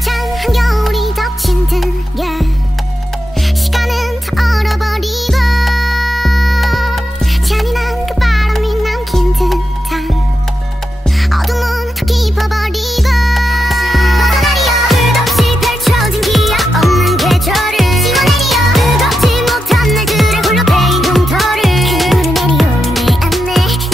참 한결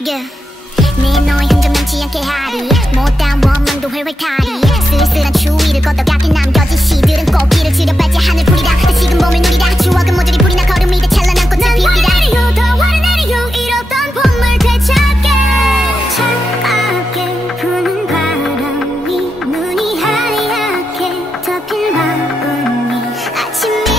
Yeah. 네 너의 흔적만 지않게 하리. 못다운 원망도 회회타리. 쓸쓸한 추위를 걷어 가끔 남겨진 시들은 꽃길을 지려 밟지 하늘 풀이다 지금 몸을